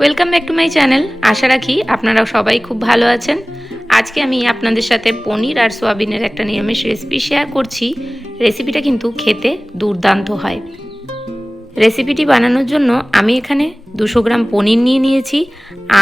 Welcome back to my channel আশা রাখি আপনারা সবাই খুব ভালো আছেন। আজকে আমি আপনাদের সাথে পনির আর সোয়াবিনের একটা নিরামিষ রেসিপি শেয়ার করছি। রেসিপিটা কিন্তু খেতে দুর্দান্ত হয়। রেসিপিটি বানানোর জন্য আমি এখানে দুশো গ্রাম পনির নিয়ে নিয়েছি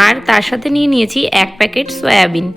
আর তার সাথে নিয়ে নিয়েছি এক প্যাকেট সয়াবিন।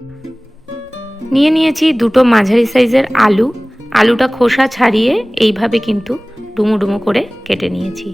নিয়ে নিয়েছি দুটো মাঝারি সাইজের আলু। আলুটা খোসা ছাড়িয়ে এইভাবে কিন্তু ডুমো ডুমো করে কেটে নিয়েছি।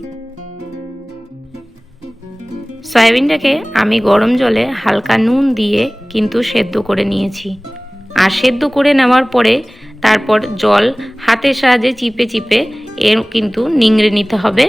সয়াবিনটাকে আমি গরম জলে হালকা নুন দিয়ে কিন্তু সেদ্ধ করে নিয়েছি। আর সেদ্ধ করে নেওয়ার পরে তারপর জল হাতের সাহায্যে চিপে চিপে এর কিন্তু নিংড়ে নিতে হবে।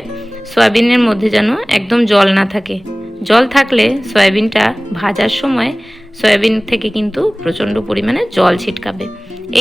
সয়াবিনের মধ্যে যেন একদম জল না থাকে। জল থাকলে সয়াবিনটা ভাজার সময় সয়াবিন থেকে কিন্তু প্রচণ্ড পরিমাণে জল ছিটকাবে।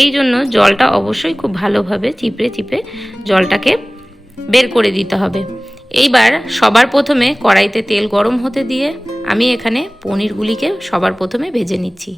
এই জন্য জলটা অবশ্যই খুব ভালোভাবে চিপড়ে চিপে জলটাকে বের করে দিতে হবে। এইবার সবার প্রথমে কড়াইতে তেল গরম হতে দিয়ে আমি এখানে পনিরগুলিকে সবার প্রথমে ভেজে নিচ্ছি।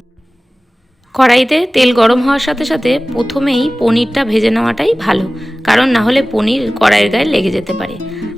কড়াইতে তেল গরম হওয়ার সাথে সাথে প্রথমেই পনিরটা ভেজে নেওয়াটাই ভালো, কারণ না হলে পনির কড়াইয়ের গায়ে লেগে যেতে পারে।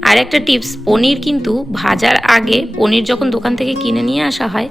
আর একটা টিপস, পনির কিন্তু ভাজার আগে পনির যখন দোকান থেকে কিনে নিয়ে আসা হয়,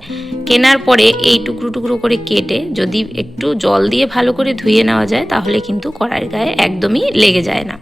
কেনার পরে এই টুকরো টুকরো করে কেটে যদি একটু জল দিয়ে ভালো করে ধুয়ে নেওয়া যায়, তাহলে কিন্তু কড়াইয়ের গায়ে একদমই লেগে যায় না।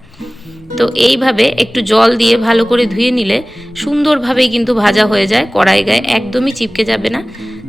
তো এইভাবে একটু জল দিয়ে ভালো করে ধুয়ে নিলে সুন্দরভাবেই কিন্তু ভাজা হয়ে যায়, কড়াই গায়ে একদমই চিপকে যাবে না।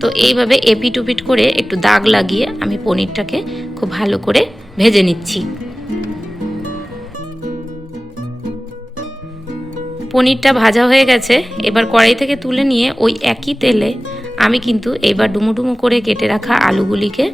তো এইভাবে এপিট উপিট করে একটু দাগ লাগিয়ে আমি পনিরটাকে খুব ভালো করে ভেজে নিচ্ছি। পনিরটা ভাজা হয়ে গেছে, এবার কড়াই থেকে তুলে নিয়ে ওই একই তেলে আমি কিন্তু এবার ডুমো ডুমো করে কেটে রাখা আলুগুলিকে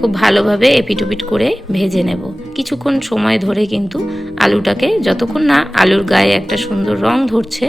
খুব ভালোভাবে এপিটুপিট করে ভেজে নেব। কিছুক্ষণ সময় ধরে কিন্তু আলুটাকে, যতক্ষণ না আলুর গায়ে একটা সুন্দর রং ধরছে,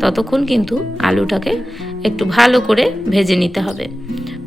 ততক্ষণ কিন্তু আলুটাকে একটু ভালো করে ভেজে নিতে হবে।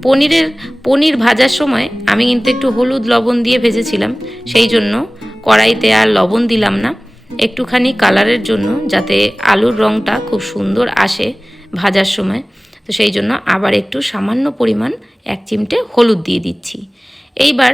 পনিরের, পনির ভাজার সময় আমি কিন্তু একটু হলুদ লবণ দিয়ে ভেজেছিলাম, সেই জন্য কড়াইতে আর লবণ দিলাম না। একটুখানি কালারের জন্য যাতে আলুর রঙটা খুব সুন্দর আসে ভাজার সময়। তো সেই জন্য আবার একটু সামান্য পরিমাণ এক চিমটে হলুদ দিয়ে দিচ্ছি। এইবার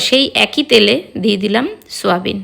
সেই একই তেলে দিয়ে দিলাম সোয়াবিন।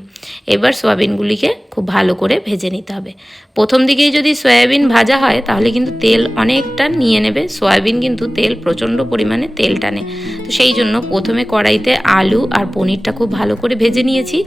এবার সোয়াবিনগুলিকে খুব ভালো করে ভেজে নিতে হবে। প্রথম দিকেই যদি সয়াবিন ভাজা হয়, তাহলে কিন্তু তেল অনেকটা নিয়ে নেবে। সয়াবিন কিন্তু তেল প্রচণ্ড পরিমাণে তেল টানে। তো সেই জন্য প্রথমে কড়াইতে আলু আর পনিরটা খুব ভালো করে ভেজে নিয়েছি।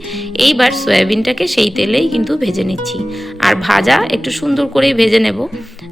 এইবার সয়াবিনটাকে সেই তেলেই কিন্তু ভেজে নিচ্ছি। আর ভাজা একটু সুন্দর করেই ভেজে নেব।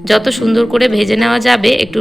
যত সুন্দর করে ভেজে নেওয়া যাবে, একটু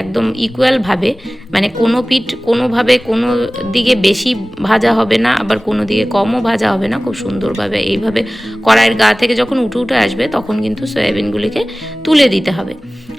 একদম ইকুয়ালভাবে মানে কোনো পিঠ কোনোভাবে কোনো দিকে বেশি ভাজা হবে না, আবার কোনো দিকে কমও ভাজা হবে না, খুব সুন্দরভাবে এইভাবে কড়াইয়ের গা থেকে যখন উঠে উঠে আসবে, তখন কিন্তু সয়াবিনগুলিকে তুলে দিতে হবে।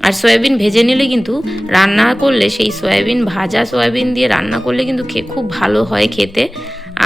আর সয়াবিন ভেজে নিলে কিন্তু রান্না করলে, সেই সয়াবিন, ভাজা সয়াবিন দিয়ে রান্না করলে কিন্তু খুব ভালো হয় খেতে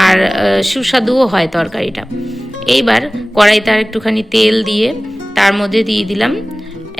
আর সুস্বাদুও হয় তরকারিটা। এইবার কড়াইতে আর একটুখানি তেল দিয়ে তার মধ্যে দিয়ে দিলাম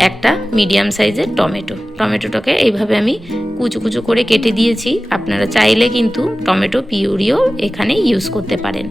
একটা মিডিয়াম সাইজের টমেটো। টমেটোটাকে এইভাবে আমি কুচু কুচু করে কেটে দিয়েছি। আপনারা চাইলে কিন্তু টমেটো পিউরিও এখানে ইউজ করতে পারেন।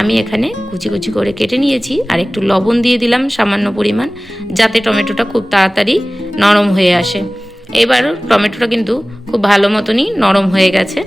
আমি এখানে কুচি কুচি করে কেটে নিয়েছি আর একটু লবণ দিয়ে দিলাম সামান্য পরিমাণ, যাতে টমেটোটা খুব তাড়াতাড়ি নরম হয়ে আসে। এবার টমেটোটা কিন্তু খুব ভালো মতনই নরম হয়ে গেছে।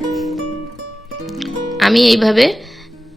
আমি এইভাবে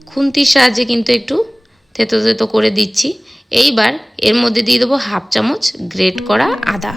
খুন্তির সাহায্যে কিন্তু একটু থেতো থেতো করে দিচ্ছি। এইবার এর মধ্যে দিয়ে দেবো হাফ চামচ গ্রেট করা আদা।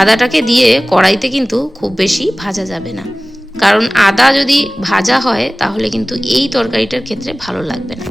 আদাটাকে দিয়ে কড়াইতে কিন্তু খুব বেশি ভাজা যাবে না। কারণ আদা যদি ভাজা হয়, তাহলে কিন্তু এই তরকারিটার ক্ষেত্রে ভালো লাগবে না।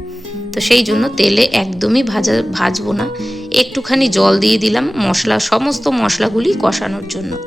তো সেই জন্য তেলে একদমই ভাজা, ভাজবো না। একটুখানি জল দিয়ে দিলাম মশলা, সমস্ত মশলাগুলি কষানোর জন্য।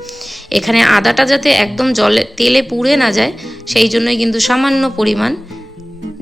এখানে আদাটা যাতে একদম জলে, তেলে পুড়ে না যায়, সেই জন্যই কিন্তু সামান্য পরিমাণ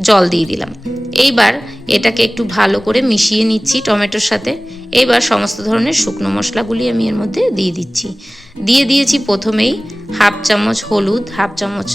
জল দিয়ে দিলাম। এইবার এটাকে একটু ভালো করে মিশিয়ে নিচ্ছি টমেটোর সাথে। এইবার সমস্ত ধরনের শুকনো মশলাগুলি আমি এর মধ্যে দিয়ে দিচ্ছি। দিয়ে দিয়েছি প্রথমেই হাফ চামচ হলুদ, হাফ চামচ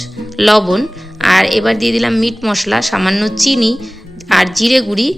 লবণ, আর এবার দিয়ে দিলাম মিট মশলা, সামান্য চিনি আর জিরে গুঁড়ি।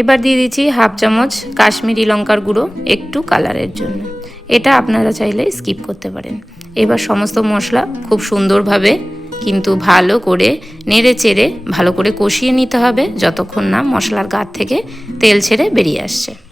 এবার দিয়ে দিচ্ছি হাফ চামচ কাশ্মীরি লঙ্কার গুঁড়ো একটু কালারের জন্য। এটা আপনারা চাইলে স্কিপ করতে পারেন। এবার সমস্ত মশলা খুব সুন্দরভাবে কিন্তু ভালো করে নেড়ে চেড়ে ভালো করে কষিয়ে নিতে হবে, যতক্ষণ না মশলার গাত থেকে তেল ছেড়ে বেরিয়ে আসছে।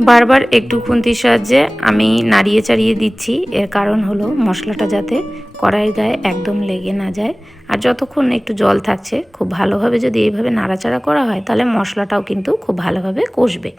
বারবার একটু খুন্তির সাহায্যে আমি নাড়িয়ে চাড়িয়ে দিচ্ছি। এর কারণ হলো মশলাটা যাতে কড়াইয়ের গায়ে একদম লেগে না যায়। আর যতক্ষণ একটু জল থাকছে, খুব ভালোভাবে যদি এইভাবে নাড়াচাড়া করা হয়, তাহলে মশলাটাও কিন্তু খুব ভালোভাবে কষবে।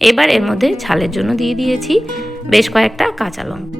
এবার এর মধ্যে ঝালের জন্য দিয়ে দিয়েছি বেশ কয়েকটা কাঁচা লঙ্কা।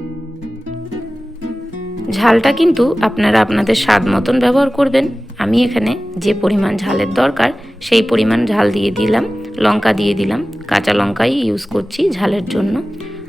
ঝালটা কিন্তু আপনারা আপনাদের স্বাদ মতন ব্যবহার করবেন। আমি এখানে যে পরিমাণ ঝালের দরকার, সেই পরিমাণ ঝাল দিয়ে দিলাম। লঙ্কা দিয়ে দিলাম। কাঁচা লঙ্কাই ইউজ করছি ঝালের জন্য।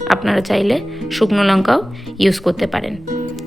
আপনারা চাইলে শুকনো লঙ্কাও ইউজ করতে পারেন।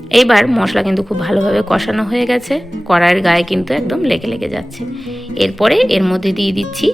এইবার মশলা কিন্তু খুব ভালোভাবে কষানো হয়ে গেছে। কড়াইয়ের গায়ে কিন্তু একদম লেগে লেগে যাচ্ছে। এরপরে এর মধ্যে দিয়ে দিচ্ছি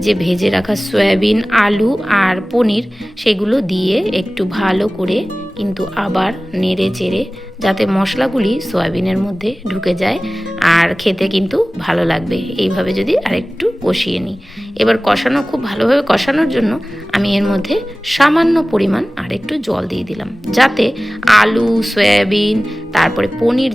যে ভেজে রাখা সয়াবিন, আলু আর পনির, সেগুলো দিয়ে একটু ভালো করে কিন্তু আবার নেড়ে চেড়ে যাতে মশলাগুলি সয়াবিনের মধ্যে ঢুকে যায়। আর খেতে কিন্তু ভালো লাগবে। এইভাবে যদি আরেকটু কষিয়ে নিই। এবার কষানো, খুব ভালোভাবে কষানোর জন্য আমি এর মধ্যে সামান্য পরিমাণ আরেকটু জল দিয়ে দিলাম। যাতে আলু, সয়াবিন, তারপরে পনির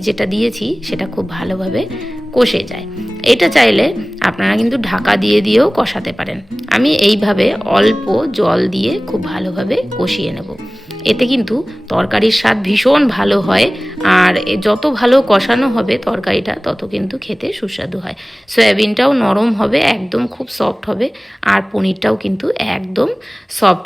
যেটা দিয়েছি, সেটা খুব ভালোভাবে কষে যায়। এটা চাইলে আপনারা কিন্তু ঢাকা দিয়ে দিয়েও কষাতে পারেন। আমি এইভাবে অল্প জল দিয়ে খুব ভালোভাবে কষিয়ে নেব। এতে কিন্তু তরকারির স্বাদ ভীষণ ভালো হয় আর যত ভালো কষানো হবে তরকারিটা, তত কিন্তু খেতে সুস্বাদু হয়। সয়াবিনটাও নরম হবে, একদম খুব সফট হবে আর পনিরটাও কিন্তু একদম সফট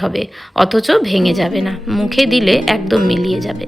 হবে, অথচ ভেঙে যাবে না, মুখে দিলে একদম মিলিয়ে যাবে।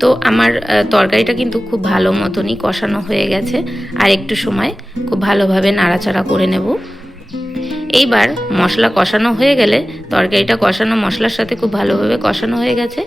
তো আমার তরকারিটা কিন্তু খুব ভালো মতনই কষানো হয়ে গেছে, আর একটু সময় খুব ভালোভাবে নাড়াচাড়া করে নেব। এইবার মশলা কষানো হয়ে গেলে তরকারিটা কষানো মশলার সাথে খুব ভালোভাবে কষানো হয়ে গেছে।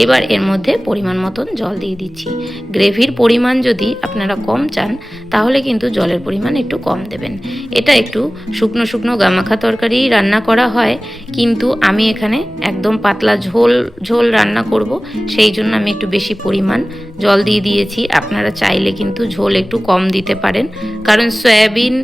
এইবার এর মধ্যে পরিমাণ মতন জল দিয়ে দিচ্ছি। গ্রেভির পরিমাণ যদি আপনারা কম চান, তাহলে কিন্তু জলের পরিমাণ একটু কম দেবেন। এটা একটু শুকনো শুকনো গামাখা তরকারি রান্না করা হয়, কিন্তু আমি এখানে একদম পাতলা ঝোল ঝোল রান্না করব। সেই জন্য আমি একটু বেশি পরিমাণ জল দিয়ে দিয়েছি। আপনারা চাইলে কিন্তু ঝোল একটু কম দিতে পারেন। কারণ সয়াবিন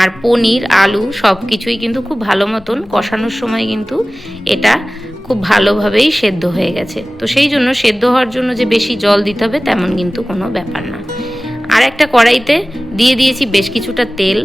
আর পনির, আলু সব কিছুই কিন্তু খুব ভালো মতন কষানোর সময় কিন্তু এটা খুব ভালোভাবেই সেদ্ধ হয়ে গেছে। তো সেই জন্য সেদ্ধ হওয়ার জন্য যে বেশি জল দিতে হবে তেমন কিন্তু কোনো ব্যাপার না। আর একটা কড়াইতে দিয়ে দিয়েছি বেশ কিছুটা তেল,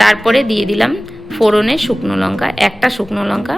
তারপরে দিয়ে দিলাম ফোড়নে শুকনো লঙ্কা, একটা শুকনো লঙ্কা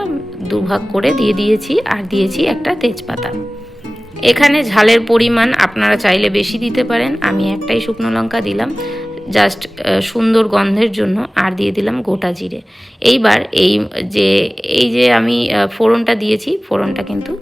দুভাগ করে দিয়ে দিয়েছি আর দিয়েছি একটা তেজপাতা। এখানে ঝালের পরিমাণ আপনারা চাইলে বেশি দিতে পারেন, আমি একটাই শুকনো লঙ্কা দিলাম। জাস্ট সুন্দর গন্ধের জন্য আর দিয়ে দিলাম গোটা জিরে। এইবার এই যে এই যে আমি ফোড়নটা দিয়েছি, ফোড়নটা কিন্তু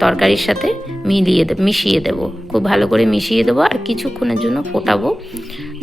তরকারির সাথে মিলিয়ে মিশিয়ে দেব। খুব ভালো করে মিশিয়ে দেবো আর কিছুক্ষণের জন্য ফোটাবো।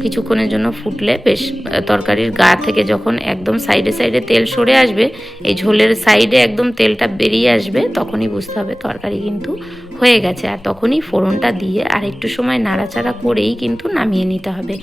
কিছুক্ষণের জন্য ফুটলে বেশ তরকারির গা থেকে যখন একদম সাইডে সাইডে তেল সরে আসবে, এই ঝোলের সাইডে একদম তেলটা বেরিয়ে আসবে, তখনই বুঝতে হবে তরকারি কিন্তু হয়ে গেছে। আর তখনই ফোড়নটা দিয়ে আর একটু সময় নাড়াচাড়া করেই কিন্তু নামিয়ে নিতে হবে।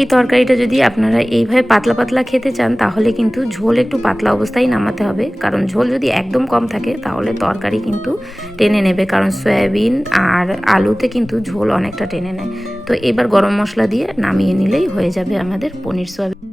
এই তরকারিটা যদি আপনারা এইভাবে পাতলা পাতলা খেতে চান, তাহলে কিন্তু ঝোল একটু পাতলা অবস্থায় নামাতে হবে। কারণ ঝোল যদি একদম কম থাকে, তাহলে তরকারি কিন্তু টেনে নেবে। কারণ সয়াবিন আর আলুতে কিন্তু ঝোল অনেকটা টেনে নেয়। তো এবার গরম মশলা দিয়ে নামিয়ে নিলেই হয়ে যাবে আমাদের পনির সয়াবিন।